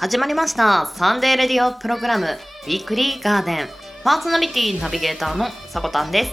始まりました。サンデーレディオプログラムウィークリーガーデン。パーソナリティナビゲーターのさこたんです。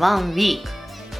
ワンウィーク。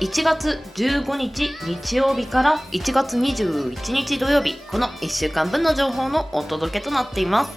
1月15日日曜日から1月21日土曜日。この1週間分の情報のお届けとなっています。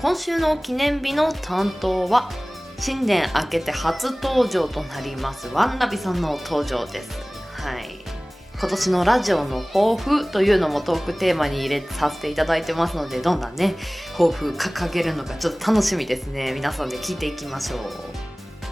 今週の記念日の担当は新年明けて初登場となりますワンナビさんの登場です。はい。今年のラジオの抱負というのもトークテーマに入れさせていただいてますのでどんなね抱負掲げるのかちょっと楽しみですね。皆さんで聞いていきましょう。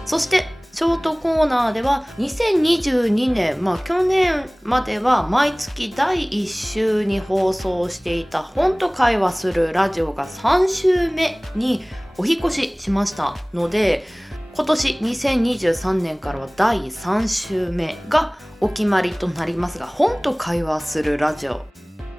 そしてショートコーナーでは2022年まあ去年までは毎月第1週に放送していた本と会話するラジオが3週目にお引越ししましたので今年2023年からは第3週目がお決まりとなりますが本と会話するラジオ。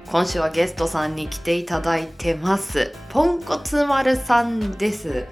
今週はゲストさんに来ていただいてます。ポンコツ丸さんです。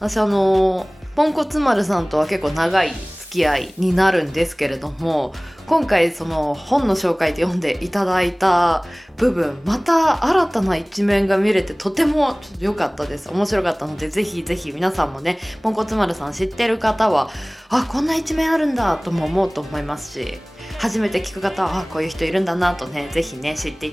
私あのポンコツ丸さんとは結構長い付き合いになるんですけれども今回その本の紹介で読んでいただいた部分また新たな一面が見れてとてもちょっと良かったです。面白かったのでぜひぜひ皆さんもねポンコツ丸さん知ってる方はあこんな一面あるんだとも思うと思いますし初めて聞く方はあこういう人いるんだなとねぜひね知ってい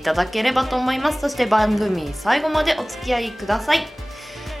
ただければと思います。そして番組最後までお付き合いください。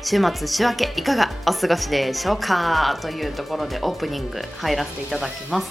週末週明けいかがお過ごしでしょうか？というところでオープニング入らせていただきます。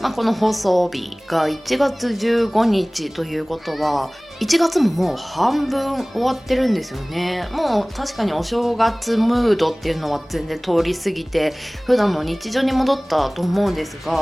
まあ、この放送日が1月15日ということは1月ももう半分終わってるんですよね。もう確かにお正月ムードっていうのは全然通り過ぎて普段の日常に戻ったと思うんですが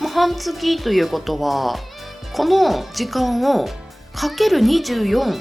もう半月ということはこの時間をかける24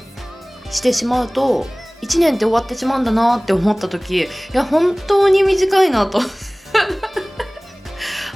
してしまうと1年って終わってしまうんだなって思った時いや本当に短いなと。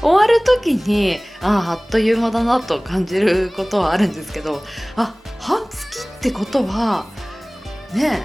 終わる時にあああっという間だなと感じることはあるんですけどあ半月ってことはね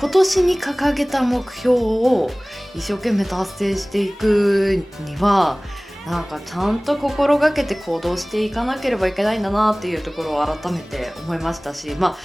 今年に掲げた目標を一生懸命達成していくにはなんかちゃんと心がけて行動していかなければいけないんだなっていうところを改めて思いましたしまあ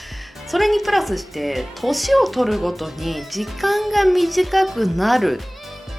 それにプラスして年を取るごとに時間が短くなる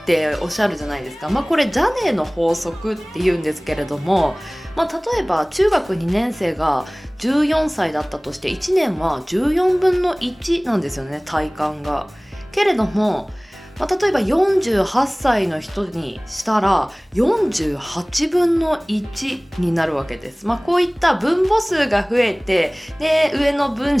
っておっしゃるじゃないですか。まあこれジャネーの法則って言うんですけれども、まあ例えば中学2年生が14歳だったとして1年は14分の1なんですよね体感が。けれどもまあ、例えば48歳の人にしたら48分の1になるわけです。まあ、こういった分母数が増えてで上の分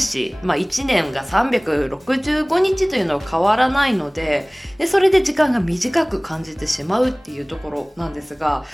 子、まあ、1年が365日というのは変わらないのででそれで時間が短く感じてしまうっていうところなんですが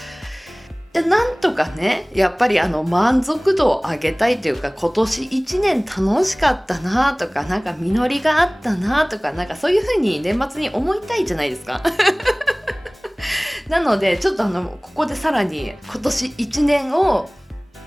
でなんとかねやっぱりあの満足度を上げたいというか今年1年楽しかったなとかなんか実りがあったなとかなんかそういう風に年末に思いたいじゃないですか。なのでちょっとあのここでさらに今年1年を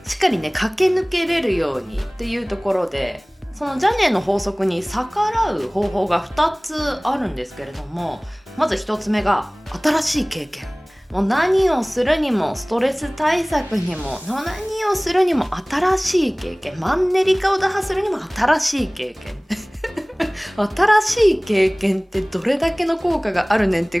しっかりね駆け抜けれるようにっていうところでそのジャネの法則に逆らう方法が2つあるんですけれどもまず1つ目が新しい経験もう何をするにもストレス対策にも何をするにも新しい経験。マンネリ化を打破するにも新しい経験。新しい経験ってどれだけの効果があるねんって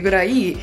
ぐらいい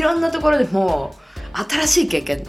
ろんなところでもう新しい経験。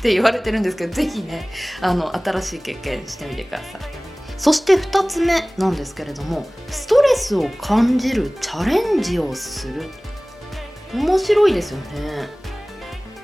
って言われてるんですけど是非ねあの新しい経験してみてください。そして2つ目なんですけれどもストレスを感じるチャレンジをする。面白いですよね。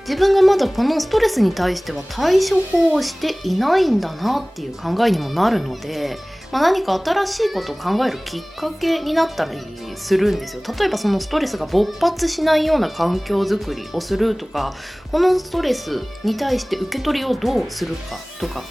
自分がまだこのストレスに対しては対処法をしていないんだなっていう考えにもなるので、まあ、何か新しいことを考えるきっかけになったりするんですよ。例えばそのストレスが勃発しないような環境づくりをするとかこのストレスに対して受け取りをどうするかとか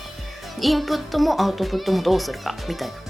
インプットもアウトプットもどうするかみたいな。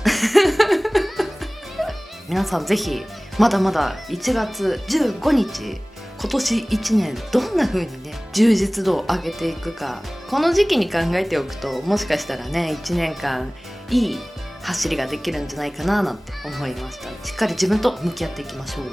皆さん是非まだまだ1月15日今年1年どんな風にね充実度を上げていくか。この時期に考えておくともしかしたらね1年間いい走りができるんじゃないかななんて思いました。しっかり自分と向き合っていきましょう。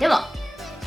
では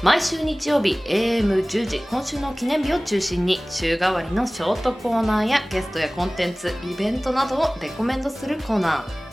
毎週日曜日 AM10 時今週の記念日を中心に週替わりのショートコーナーやゲストやコンテンツイベントなどをレコメンドするコーナー。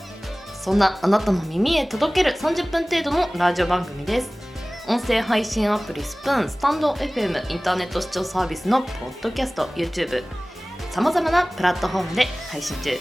そんなあなたの耳へ届ける30分程度のラジオ番組です。音声配信アプリスプーンスタンド FM インターネット視聴サービスのポッドキャスト YouTube さまざまなプラットフォームで配信中。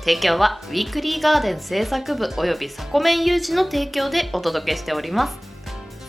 提供はウィークリーガーデン制作部およびサコメン有志の提供でお届けしております。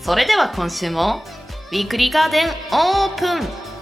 それでは今週もウィークリーガーデンオープン。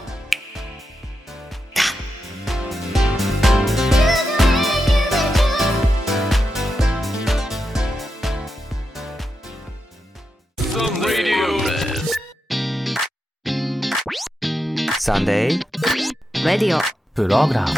サンデーレディオプログラム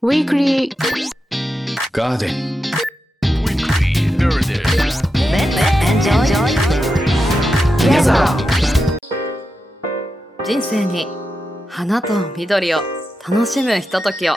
ウィークリーガーデン人生に花と緑を楽しむひとときを。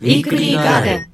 ウィークリーガーデン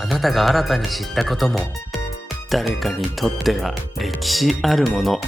あなたが新たに知ったことも。誰かにとっては歴史あるもの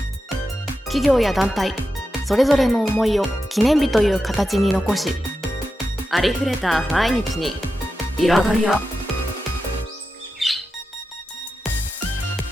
企業や団体それぞれの思いを記念日という形に残しありふれた毎日に彩りを。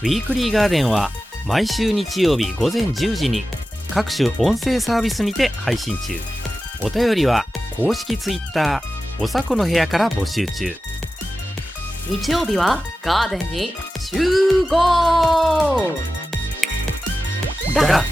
ウィークリーガーデンは毎週日曜日午前10時に各種音声サービスにて配信中。お便りは公式ツイッターおさこの部屋から募集中。日曜日はガーデンに集合。だ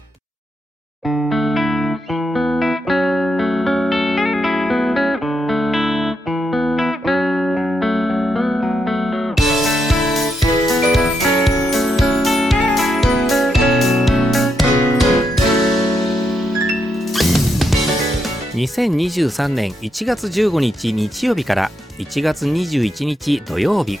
2023年1月15日日曜日から1月21日土曜日。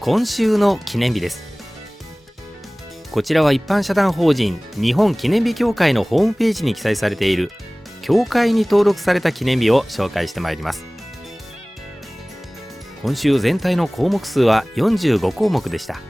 今週の記念日です。こちらは一般社団法人日本記念日協会のホームページに記載されている協会に登録された記念日を紹介してまいります。今週全体の項目数は45項目でした。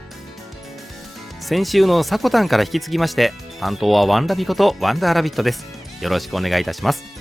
先週のサコタンから引き継ぎまして担当はワンラビことワンダーラビットです。よろしくお願いいたします。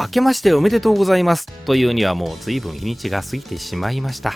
明けましておめでとうございます。というにはもう随分日にちが過ぎてしまいました。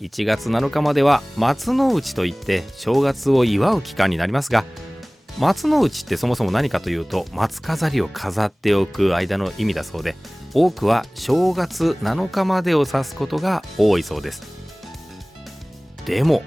1月7日までは松の内といって正月を祝う期間になりますが松の内ってそもそも何かというと松飾りを飾っておく間の意味だそうで多くは正月7日までを指すことが多いそうです。でも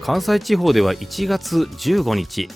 関西地方では1月15日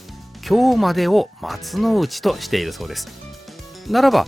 今日までを松の内としているそうです。ならば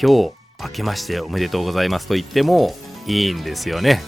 今日明けましておめでとうございますと言ってもいいんですよね。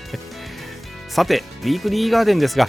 さてウィークリーガーデンですが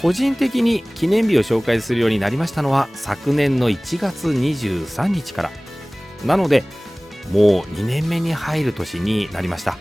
個人的に記念日を紹介するようになりましたのは昨年の1月23日から。なのでもう2年目に入る年になりました。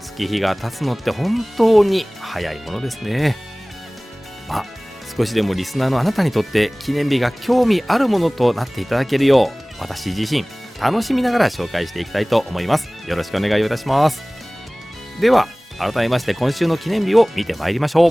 月日が経つのって本当に早いものですね。まあ少しでもリスナーのあなたにとって記念日が興味あるものとなっていただけるよう私自身楽しみながら紹介していきたいと思います。よろしくお願いいたします。では改めまして今週の記念日を見てまいりましょう。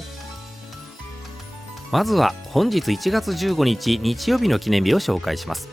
まずは本日1月15日日曜日の記念日を紹介します。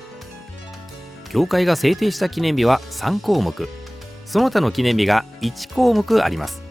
協会が制定した記念日は3項目その他の記念日が1項目あります。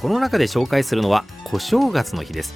この中で紹介するのは小正月の日です。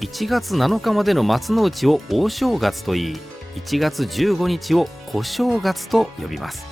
1月7日までの松の内を大正月といい1月15日を小正月と呼びます。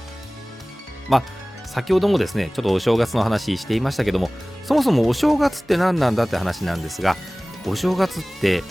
まあ先ほどもですねちょっとお正月の話していましたけどもそもそもお正月って何なんだって話なんですがお正月って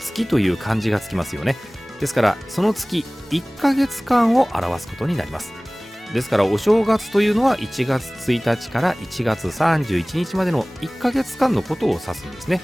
月という漢字がつきますよね。ですからその月1ヶ月間を表すことになります。ですからお正月というのは1月1日から1月31日までの1ヶ月間のことを指すんですね。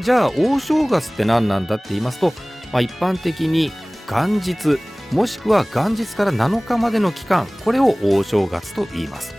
じゃあ大正月って何なんだって言いますとまあ、一般的に元日もしくは元日から7日までの期間これを大正月と言います。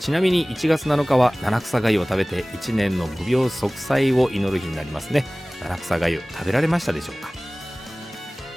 ちなみに1月7日は七草粥を食べて1年の無病息災を祈る日になりますね。七草粥食べられましたでしょうか。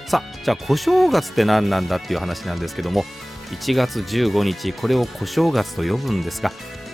さあじゃあ小正月って何なんだっていう話なんですけども1月15日これを小正月と呼ぶんですが、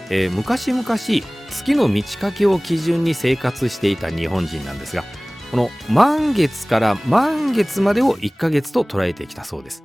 えー、昔々月の満ち欠けを基準に生活していた日本人なんですがこの満月から満月までを1ヶ月と捉えてきたそうです。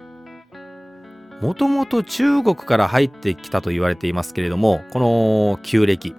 もともと中国から入ってきたと言われていますけれどもこの旧暦。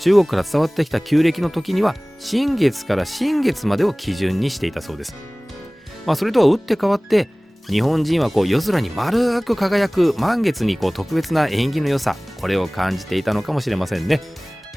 中国から伝わってきた旧暦の時には新月から新月までを基準にしていたそうです、まあ、それとは打って変わって日本人はこう夜空に丸く輝く満月にこう特別な縁起の良さこれを感じていたのかもしれませんね、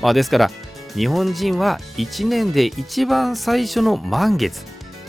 まあ、ですから日本人は1年で一番最初の満月。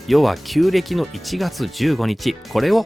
要は旧暦の1月15日。これを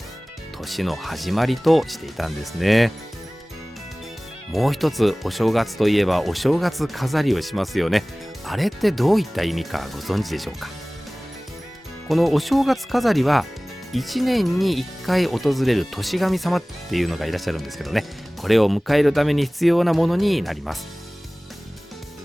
年の始まりとしていたんですね。もう一つお正月といえばお正月飾りをしますよね。あれってどういった意味かご存知でしょうか？このお正月飾りは1年に1回訪れる年神様っていうのがいらっしゃるんですけどね。これを迎えるために必要なものになります。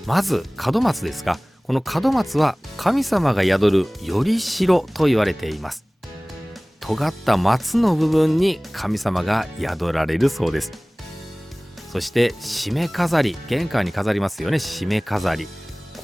まず門松ですがこの門松は神様が宿るよりしろと言われています。尖った松の部分に神様が宿られるそうです。そして締め飾り玄関に飾りますよね。締め飾り。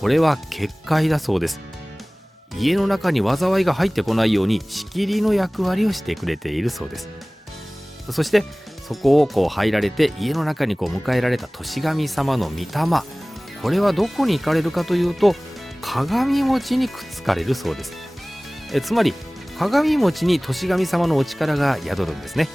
これは結界だそうです。家の中に災いが入ってこないように仕切りの役割をしてくれているそうです。そしてそこをこう入られて家の中にこう迎えられた年神様の御霊。これはどこに行かれるかというと鏡餅にくっつかれるそうです。えつまり鏡餅に年神様のお力が宿るんですね。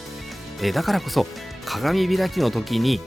えだからこそ鏡開きの時に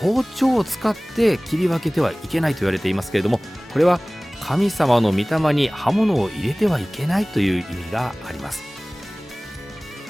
包丁を使って切り分けてはいけないと言われていますけれどもこれは神様の御霊に刃物を入れてはいけないという意味があります。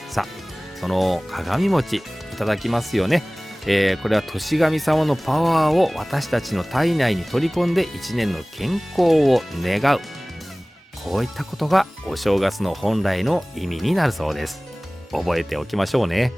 さあその鏡餅いただきますよね、えー、これは年神様のパワーを私たちの体内に取り込んで1年の健康を願う。こういったことがお正月の本来の意味になるそうです。覚えておきましょうね。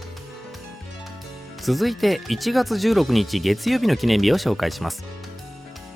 続いて1月16日月曜日の記念日を紹介します。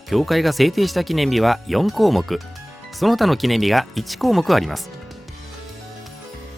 教会が制定した記念日は4項目。その他の記念日が1項目あります。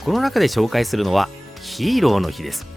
この中で紹介するのはヒーローの日です。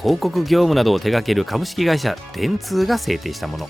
広告業務などを手掛ける株式会社電通が制定したもの。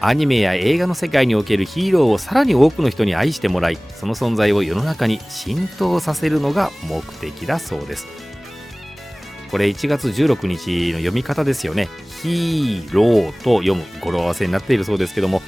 アニメや映画の世界におけるヒーローをさらに多くの人に愛してもらいその存在を世の中に浸透させるのが目的だそうです。これ1月16日の読み方ですよね。ヒーローと読む語呂合わせになっているそうですけども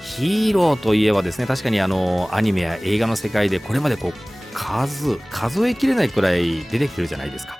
ヒーローといえばですね確かにあのアニメや映画の世界でこれまでこう数数えきれないくらい出てきてるじゃないですか。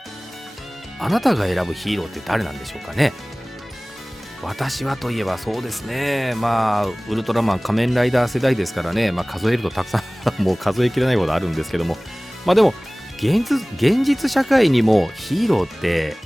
あなたが選ぶヒーローって誰なんでしょうかね？私はといえばそうですね。まあウルトラマン仮面ライダー世代ですからね、まあ、数えるとたくさん もう数えきれないほどあるんですけども。まあでも現実現実社会にもヒーローって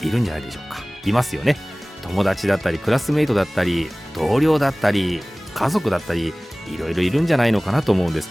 いるんじゃないでしょうか。いますよね。友達だったりクラスメイトだったり同僚だったり家族だったりいろいろいるんじゃないのかなと思うんです。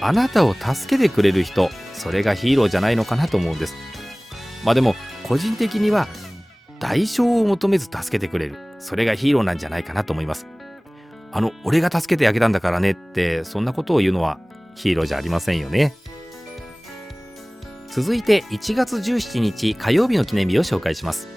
あなたを助けてくれる人それがヒーローじゃないのかなと思うんです。まあでも個人的には代償を求めず助けてくれる。それがヒーローなんじゃないかなと思います。あの俺が助けてあげたんだからねってそんなことを言うのはヒーローじゃありませんよね。続いて1月17日火曜日の記念日を紹介します。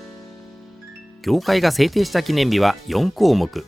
業界が制定した記念日は4項目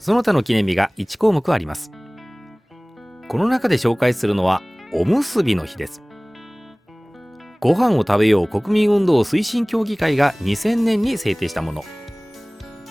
その他の記念日が1項目あります。この中で紹介するのはおむすびの日です。ご飯を食べよう国民運動推進協議会が2000年に制定したもの。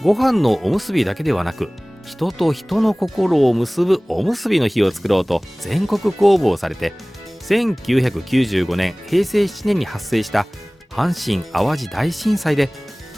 ご飯のおむすびだけではなく人と人の心を結ぶおむすびの日を作ろうと全国公募をされて1995年平成7年に発生した阪神・淡路大震災で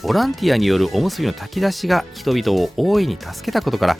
ボランティアによるおむすびの炊き出しが人々を大いに助けたことから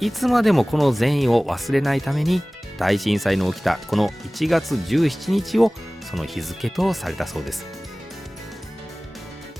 いつまでもこの善意を忘れないために大震災の起きたこの1月17日をその日付とされたそうです。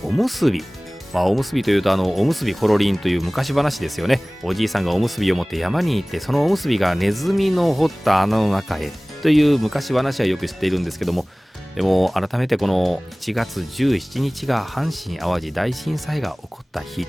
おむすび。まあ、おむすびというとあのおむすびコロリンという昔話ですよね。おじいさんがおむすびを持って山に行ってそのおむすびがネズミの掘った穴の中へという昔話はよく知っているんですけども。でも改めてこの1月17日が阪神・淡路大震災が起こった日、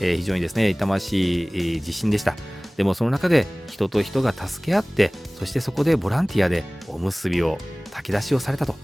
えー、非常にですね痛ましい地震でした。でもその中で人と人が助け合ってそしてそこでボランティアでおむすびを炊き出しをされたと、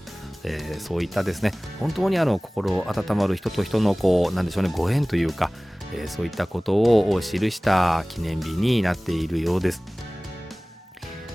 えー、そういったですね本当にあの心温まる人と人のこうなんでしょうねご縁というか、えー、そういったことを記した記念日になっているようです。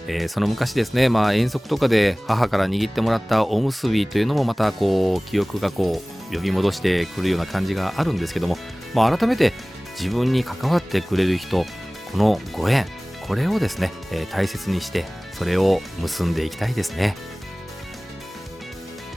えーその昔ですね、まあ、遠足とかで母から握ってもらったおむすびというのもまたこう記憶がこう呼び戻してくるような感じがあるんですけども、まあ、改めて自分に関わってくれる人このご縁これをですね、えー大切にしてそれを結んでいきたいですね。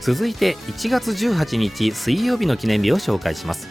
続いて1月18日水曜日の記念日を紹介します。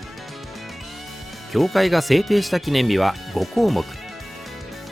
教会が制定した記念日は5項目。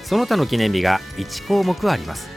その他の記念日が1項目あります。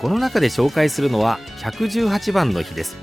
この中で紹介するのは118番の日です。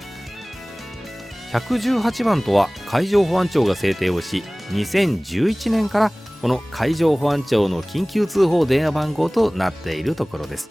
118番とは海上保安庁が制定をし2011年からこの海上保安庁の緊急通報電話番号となっているところです。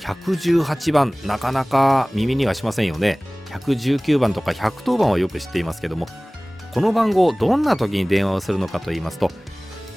118番なかなか耳にはしませんよね。119番とか110番はよく知っていますけどもこの番号どんな時に電話をするのかと言いますと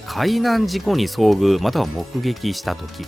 海難事故に遭遇または目撃した時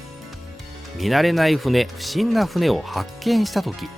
見慣れない船不審な船を発見した時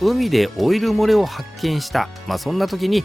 海でオイル漏れを発見した、まあ、そんな時に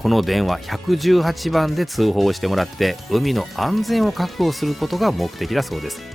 この電話118番で通報してもらって海の安全を確保することが目的だそうです。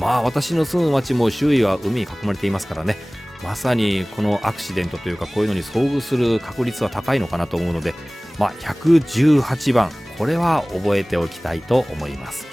まあ私の住む町も周囲は海に囲まれていますからね。まさにこのアクシデントというかこういうのに遭遇する確率は高いのかなと思うので、まあ、118番これは覚えておきたいと思います。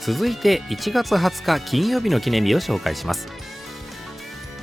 続いて1月20日金曜日の記念日を紹介します。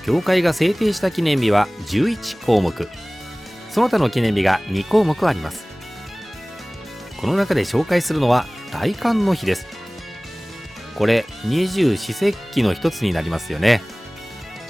教会が制定した記念日は11項目。その他の記念日が2項目あります。この中で紹介するのは大寒の日です。これ二十四節気の一つになりますよね。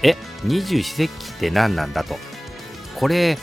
え二十四節気って何なんだと。これ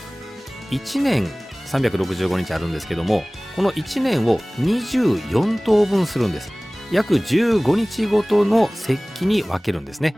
1年365日あるんですけどもこの1年を24等分するんです。約15日ごとの節気に分けるんですね。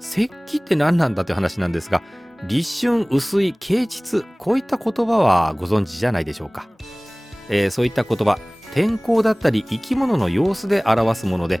節気って何なんだという話なんですが立春薄い啓蟄こういった言葉はご存知じゃないでしょうか、えーそういった言葉天候だったり生き物の様子で表すもので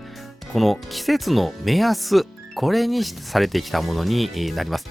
この季節の目安これにされてきたものになります、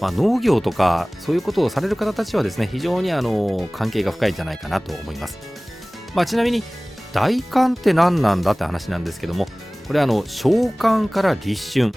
まあ、農業とかそういうことをされる方たちはですね非常にあの関係が深いんじゃないかなと思います、まあ、ちなみに大寒って何なんだって話なんですけどもこれあの小寒から立春。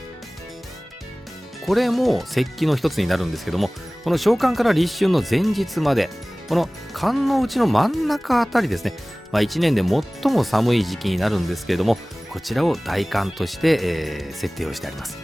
これも節気の一つになるんですけどもこの小寒から立春の前日までこの寒のうちの真ん中あたりですね、まあ、1年で最も寒い時期になるんですけれどもこちらを大寒として、えー設定をしてあります。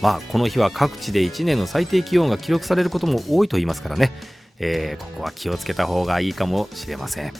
まあこの日は各地で1年の最低気温が記録されることも多いと言いますからね、えーここは気をつけた方がいいかもしれません。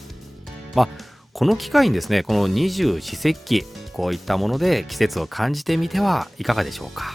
まあこの機会にですねこの二十四節気こういったもので季節を感じてみてはいかがでしょうか。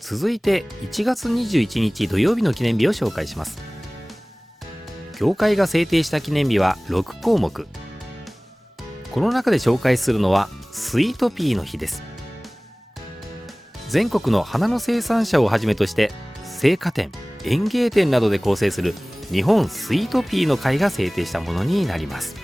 続いて1月21日土曜日の記念日を紹介します。教会が制定した記念日は6項目。この中で紹介するのはスイートピーの日です。全国の花の生産者をはじめとして生花店園芸店などで構成する日本スイートピーの会が制定したものになります。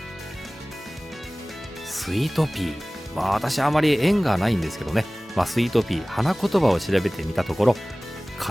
スイートピー。まあ私あまり縁がないんですけどね、まあ、スイートピー花言葉を調べてみたところ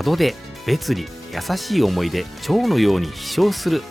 門出別離優しい思い出蝶のように飛翔する、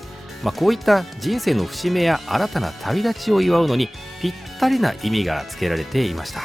まあ、こういった人生の節目や新たな旅立ちを祝うのにぴったりな意味が付けられていました、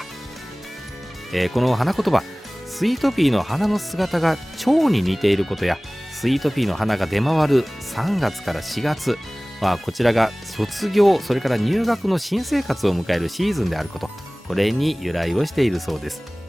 えーこの花言葉スイートピーの花の姿が蝶に似ていることやスイートピーの花が出回る3月から4月、まあ、こちらが卒業それから入学の新生活を迎えるシーズンであることこれに由来をしているそうです。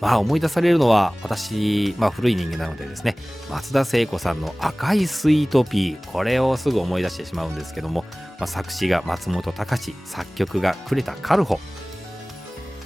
まあ思い出されるのは私、まあ、古い人間なのでですね。松田聖子さんの「赤いスイートピー」これをすぐ思い出してしまうんですけども、まあ、作詞が松本隆。作曲が呉田カルホ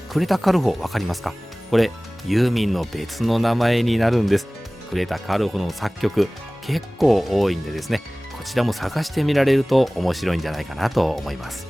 呉田カルホ分かりますか？これユーミンの別の名前になるんです。呉田カルホの作曲結構多いんでですね。こちらも探してみられると面白いんじゃないかなと思います。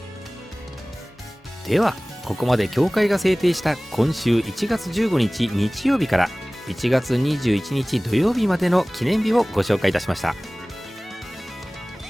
ではここまで教会が制定した今週1月15日日曜日から1月21日土曜日までの記念日をご紹介いたしました。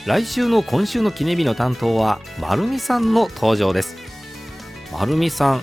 来週の今週の記念日の担当はまるみさんの登場です。まるみさん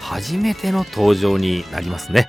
初めての登場になりますね。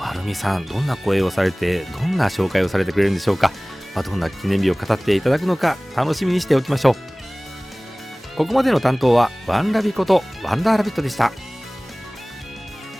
まるみさんどんな声をされてどんな紹介をされてくれるんでしょうか、まあ、どんな記念日を語っていただくのか楽しみにしておきましょう。ここまでの担当はワンラビことワンダーラビットでした。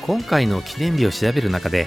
今回の記念日を調べる中で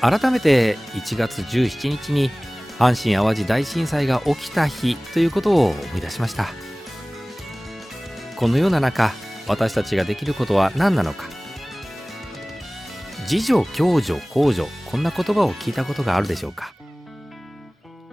改めて1月17日に阪神・淡路大震災が起きた日ということを思い出しました。このような中私たちができることは何なのか。自助共助公助こんな言葉を聞いたことがあるでしょうか。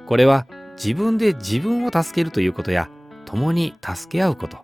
これは自分で自分を助けるということや共に助け合うこと。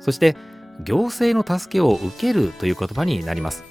そして行政の助けを受けるという言葉になります。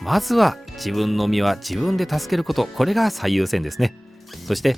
まずは自分の身は自分で助けること。これが最優先ですね。そして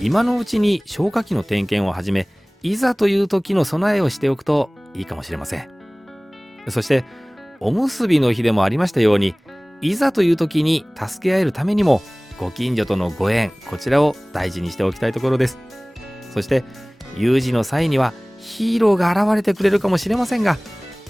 今のうちに消火器の点検を始めいざという時の備えをしておくといいかもしれません。そしておむすびの日でもありましたようにいざという時に助け合えるためにもご近所とのご縁こちらを大事にしておきたいところです。そして有事の際にはヒーローが現れてくれるかもしれませんが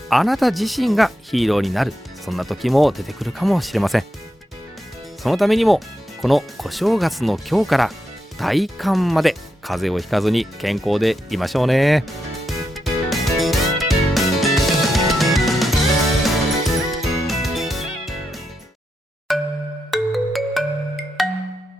あなた自身がヒーローになるそんな時も出てくるかもしれません。そのためにもこの小正月の今日から大寒まで風邪をひかずに健康でいましょうね。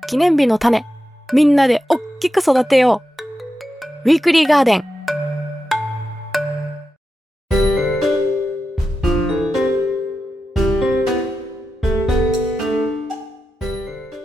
記念日の種みんなでおっきく育てよう。ウィークリーガーデン。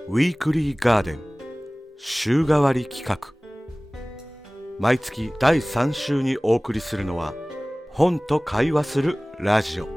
ウィークリーガーデン。週替わり企画。毎月第3週にお送りするのは本と会話するラジオ。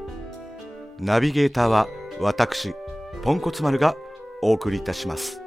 ナビゲーターは私ポンコツ丸がお送りいたします。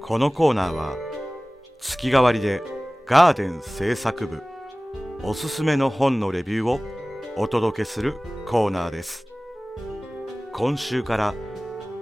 このコーナーは月替わりでガーデン制作部。おすすめの本のレビューをお届けするコーナーです。今週から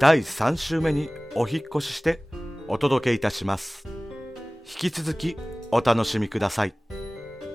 第3週目にお引越ししてお届けいたします。引き続きお楽しみください。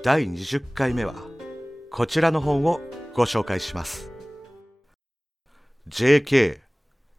第20回目はこちらの本をご紹介します。JK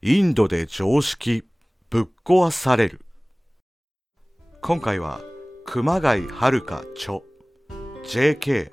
インドで常識ぶっ壊される。今回は熊谷遥著。JK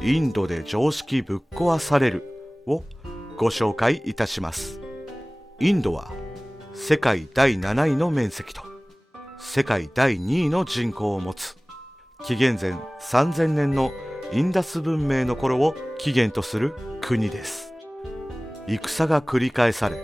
インドで常識ぶっ壊される。をご紹介いたします。インドは世界第7位の面積と世界第2位の人口を持つ。紀元前3000年のインダス文明の頃を起源とする国です。戦が繰り返され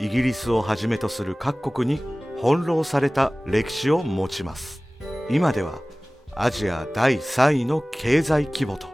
イギリスをはじめとする各国に翻弄された歴史を持ちます。今ではアジア第3位の経済規模と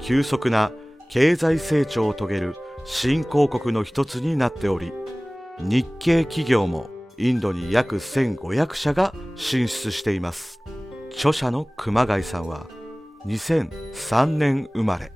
急速な経済成長を遂げる新興国の一つになっており日系企業もインドに約1500社が進出しています。著者の熊谷さんは2003年生まれ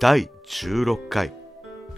第16回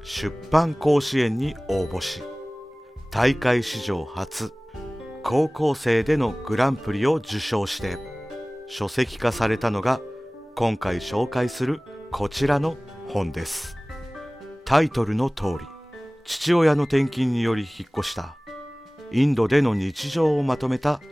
出版甲子園に応募し大会史上初高校生でのグランプリを受賞して書籍化されたのが今回紹介するこちらの本です。タイトルの通り父親の転勤により引っ越したインドでの日常をまとめた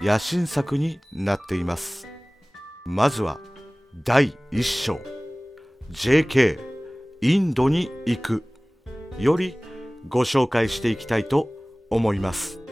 野心作になっています。まずは第1章 JK インドに行くよりご紹介していきたいと思います。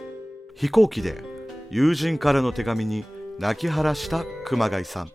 飛行機で友人からの手紙に泣き晴らした熊谷さん。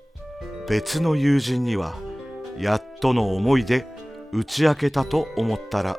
別の友人にはやっとの思いで打ち明けたと思ったら。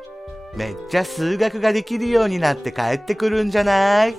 めっちゃ数学ができるようになって帰ってくるんじゃない？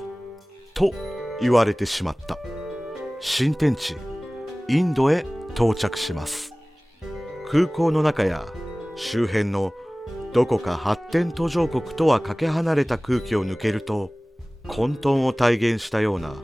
と言われてしまった。新天地インドへ到着します。空港の中や周辺のどこか発展途上国とはかけ離れた空気を抜けると混沌を体現したような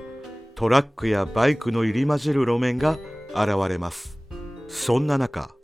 トラックやバイクの入り混じる路面が現れます。そんな中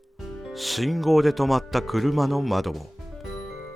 信号で止まった車の窓を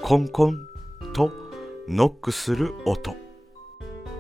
コンコンとノックする音。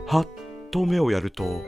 はっと目をやると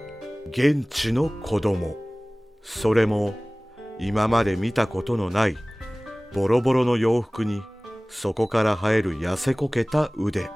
現地の子供。それも今まで見たことのないボロボロの洋服にそこから生える痩せこけた腕。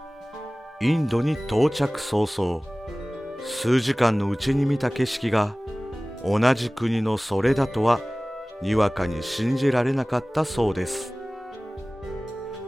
インドに到着早々数時間のうちに見た景色が同じ国のそれだとはにわかに信じられなかったそうです。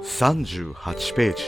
38ページ。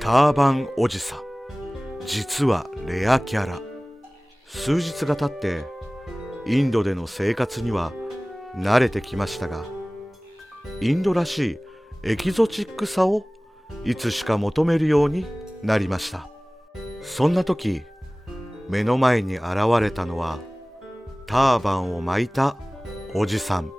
ターバンおじさ。ん実はレアキャラ。数日が経ってインドでの生活には慣れてきましたがインドらしいエキゾチックさをいつしか求めるようになりました。そんな時目の前に現れたのはターバンを巻いたおじさん。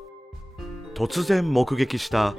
突然目撃した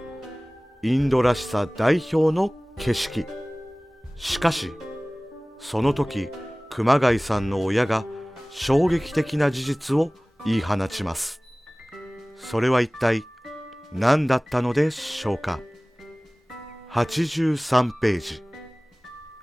インドらしさ代表の景色。しかしその時熊谷さんの親が衝撃的な事実を言い放ちます。それは一体何だったのでしょうか。83ページ。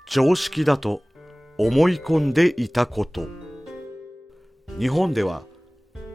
常識だと思い込んでいたこと。日本では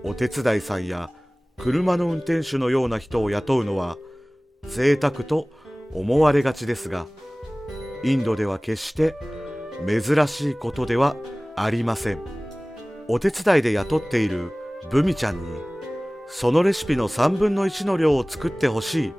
お手伝いさんや車の運転手のような人を雇うのは贅沢と思われがちですがインドでは決して珍しいことではありません。お手伝いで雇っているブミちゃんにそのレシピの3分の1の量を作ってほしい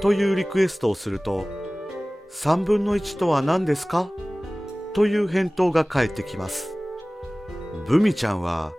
というリクエストをすると3分の1とは何ですか？という返答が返ってきます。ブミちゃんは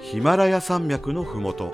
ヒマラヤ山脈のふもと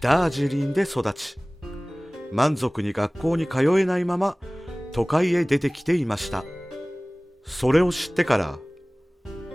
ダージリンで育ち満足に学校に通えないまま都会へ出てきていました。それを知ってから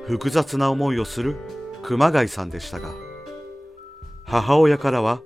複雑な思いをする熊谷さんでしたが母親からは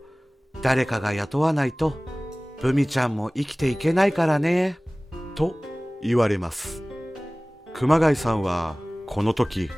誰かが雇わないとブミちゃんも生きていけないからね。と言われます。熊谷さんはこの時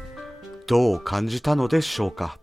どう感じたのでしょうか？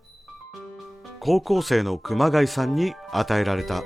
高校生の熊谷さんに与えられた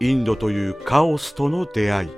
インドというカオスとの出会い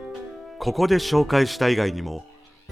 ここで紹介した以外にも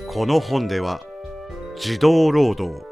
この本では児童労働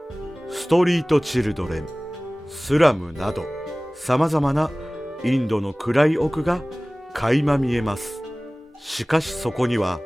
ストリートチルドレンスラムなどさまざまなインドの暗い奥が垣間見えます。しかしそこには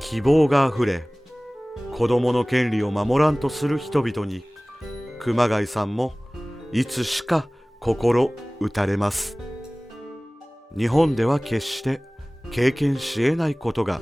希望があふれ子供の権利を守らんとする人々に熊谷さんもいつしか心打たれます。日本では決して経験し得ないことが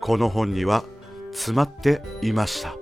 この本には詰まっていました。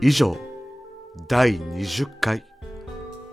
以上第20回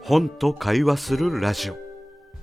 本と会話するラジオ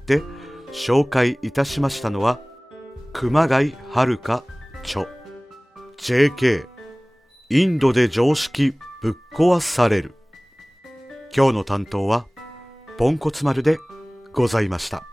で紹介いたしましたのは熊谷遥著。JK インドで常識ぶっ壊される。今日の担当はポンコツ丸でございました。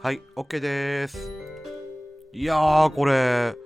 はい OK です。いやーこれ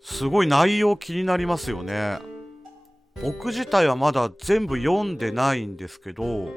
すごい内容気になりますよね。僕自体はまだ全部読んでないんですけど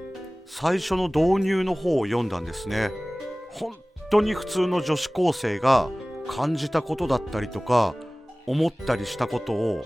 最初の導入の方を読んだんですね。本当に普通の女子高生が感じたことだったりとか思ったりしたことを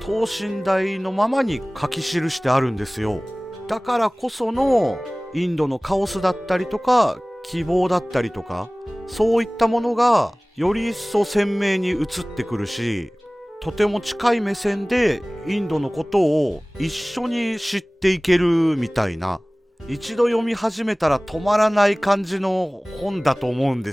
等身大のままに書き記してあるんですよ。だからこそのインドのカオスだったりとか希望だったりとかそういったものがより一層鮮明に映ってくるしとても近い目線でインドのことを一緒に知っていけるみたいな一度読み始めたら止まらない感じの本だと思うんで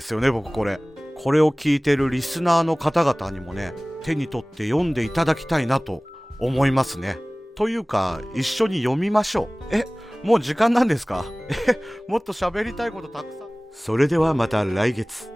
すよね僕これ。これを聞いてるリスナーの方々にもね。手に取って読んでいただきたいなと思いますね。というか一緒に読みましょう。えもう時間なんですか？えもっと喋りたいことたくさん。それではまた来月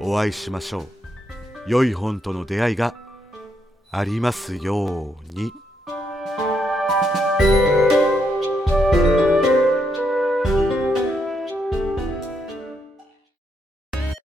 お会いしましょう。良い本との出会いがありますように。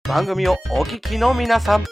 番組をお聞きの皆さん。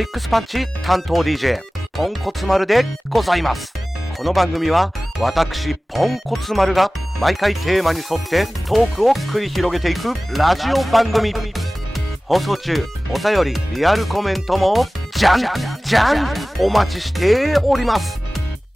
シックスパンチ担当 DJ ポンコツ丸でございます。この番組は私ポンコツ丸が毎回テーマに沿ってトークを繰り広げていくラジオ番組。放送中お便りリアルコメントもじゃんじゃんお待ちしております。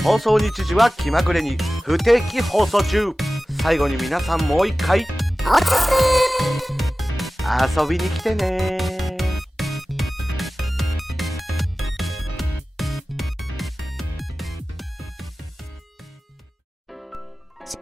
放送日時は気まぐれに不定期放送中。最後に皆さんもう一回遊びに来てね。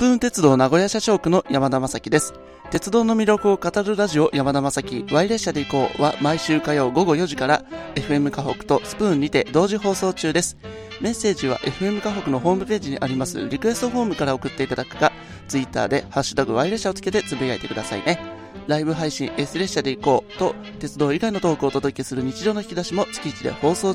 プーン鉄道名古屋社長区の山田正樹です。鉄道の魅力を語るラジオ山田正樹 Y 列車で行こうは毎週火曜午後4時から FM 河北とスプーンにて同時放送中です。メッセージは FM 河北のホームページにありますリクエストフォームから送っていただくか、ツイッターでハッシュタグ Y 列車をつけてつぶやいてくださいね。ライブ配信 S 列車で行こうと鉄道以外のトークをお届けする日常の引き出しも月1で放送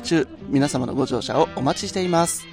中。皆様のご乗車をお待ちしています。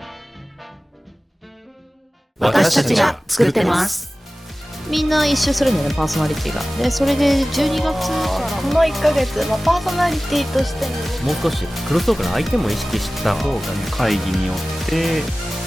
私たちが作ってます。みんな一周するんだよねパーソナリティが。でそれで12月からこの1ヶ月、まあ、パーソナリティとしてももう少しクロストークの相手も意識した方がね会議によって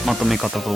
まとめ方と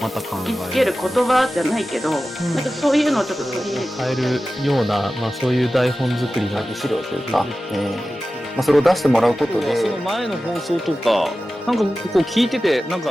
また考え言いつける言葉じゃないけど、なんかそういうのをちょっと取り入れて変えるような、まあ、そういう台本作りが資料というか、えーまあ、それを出してもらうことで。その前の放送とかなんかこう聞いててなんか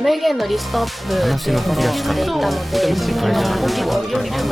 名言のリストアップ話の振り出ししていたので世界中の結構料理とか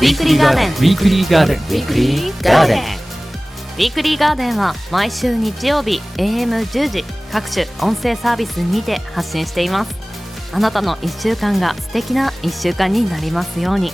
ウィークリーガーデン。ウィークリーガーデン。ウィークリーガーデン。ウィークリーガーデンは毎週日曜日 AM10 時各種音声サービスにて発信しています。あなたの1週間が素敵な1週間になりますように。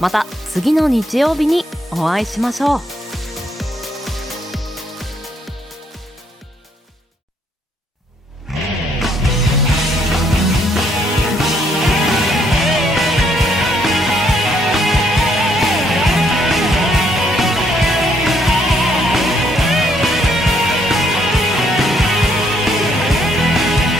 また次の日曜日にお会いしましょう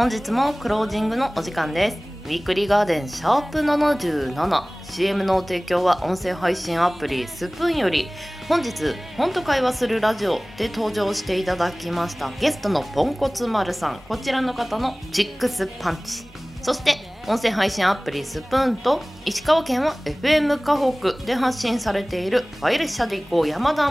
本日もクロージングのお時間です。ウィークリーガーデンシャープ 77CM の提供は音声配信アプリスプーンより。本日「本と会話するラジオ」で登場していただきましたゲストのポンコツ丸さん。こちらの方のチックスパンチ。そして音声配信アプリスプーンと石川県は FM 河北で発信されているファイル社で行こう山田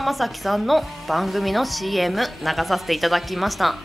正樹さんの番組の CM 流させていただきました。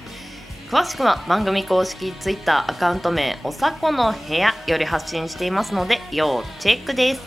詳しくは番組公式 Twitter アカウント名おさこの部屋より発信していますので要チェックです。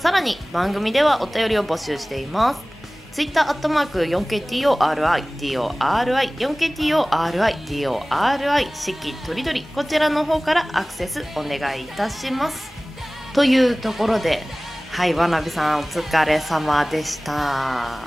さらに番組ではお便りを募集しています。Twitter アットマーク 4KTORI TORI4KTORI 四季とりどりこちらの方からアクセスお願いいたします。というところではいわなびさんお疲れ様でした。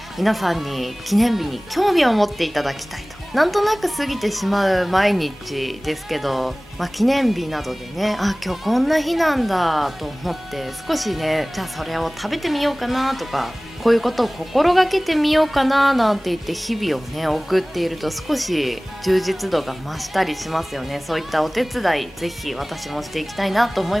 皆さんに記念日に興味を持っていただきたいと。なんとなく過ぎてしまう毎日ですけど、まあ、記念日などでねあ今日こんな日なんだと思って少しねじゃあそれを食べてみようかなとかこういうことを心がけてみようかななんて言って日々をね送っていると少し充実度が増したりしますよね。そういったお手伝いぜひ私もしていきたいなと思い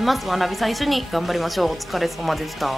ます。わなびさん一緒に頑張りましょう。お疲れ様でした。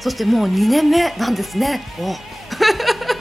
そしてもう2年目なんですね。お。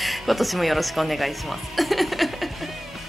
今年もよろしくお願いします。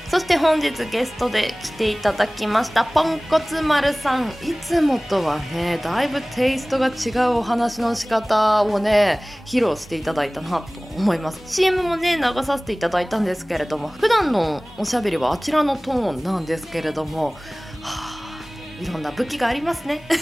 そして本日ゲストで来ていただきましたポンコツ丸さん。いつもとはねだいぶテイストが違うお話の仕方をね披露していただいたなと思います。CM もね流させていただいたんですけれども普段のおしゃべりはあちらのトーンなんですけれどもはあいろんな武器がありますね。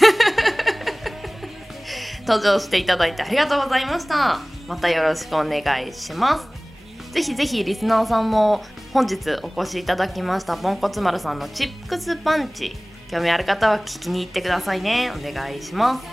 登場していただいてありがとうございましたまたよろしくお願いします。ぜひぜひリスナーさんも本日お越しいただきましたポンコツ丸さんのチップスパンチ興味ある方は聞きに行ってくださいね。お願いします。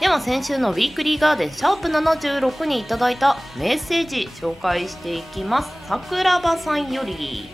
では先週のウィークリーガーデンシャープ76にいただいたメッセージ紹介していきます。桜庭さんより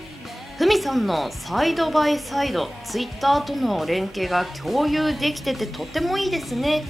ふみさんのサイドバイサイドツイッターとの連携が共有できててとてもいいですね。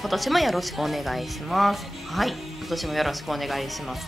今年もよろしくお願いします。はい。今年もよろしくお願いします。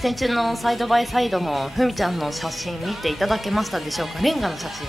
先週のサイドバイサイドのふみちゃんの写真見ていただけましたでしょうか？レンガの写真。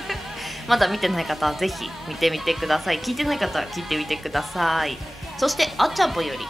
まだ見てない方はぜひ見てみてください。聞いてない方は聞いてみてください。そしてあちゃぼより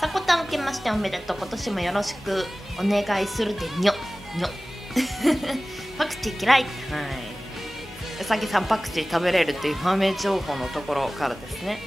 さこたんけましておめでとう。今年もよろしくお願いするでにょ。にょ。パクチー嫌い？はい。うさぎさんパクチー食べれるっていう豆情報のところからですね。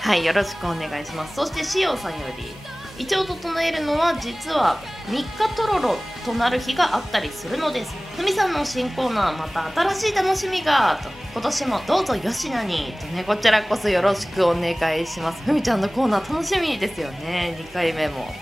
はいよろしくお願いします。そしてしおさんより胃腸を整えるのは実は3日とろろとなる日があったりするのです。ふみさんの新コーナーまた新しい楽しみがと。今年もどうぞよしなに。とねこちらこそよろしくお願いします。ふみちゃんのコーナー楽しみですよね。2回目も。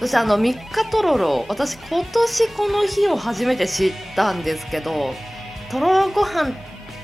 そしてあの3日とろろ私今年この日を初めて知ったんですけどとろろご飯っ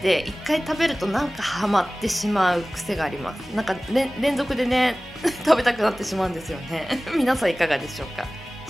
て1回食べるとなんかハマってしまう癖があります。なんか連連続でね 食べたくなってしまうんですよね。皆さんいかがでしょうか？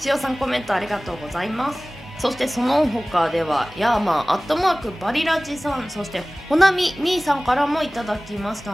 塩さんコメントありがとうございます。そしてその他ではヤーマンアットマークバリラジさんそしてほなみみーさんからもいただきました。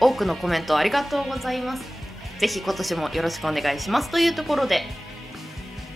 多くのコメントありがとうございます。ぜひ今年もよろしくお願いします。というところで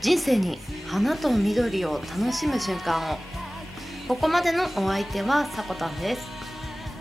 人生に花と緑を楽しむ瞬間をここまでのお相手はさこたんです。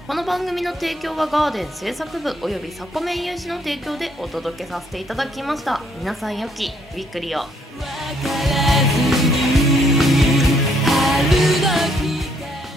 この番組の提供はガーデン制作部およびサコメン有志の提供でお届けさせていただきました。皆さんよきウィークリを。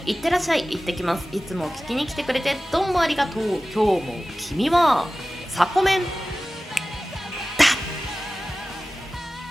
いってらっしゃい行ってきます。いつも聞きに来てくれてどうもありがとう。今日も君はサコメン。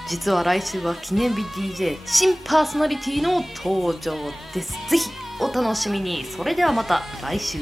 実は来週は記念日 DJ 新パーソナリティの登場です。ぜひお楽しみに。それではまた来週。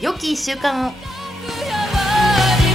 良き1週間。を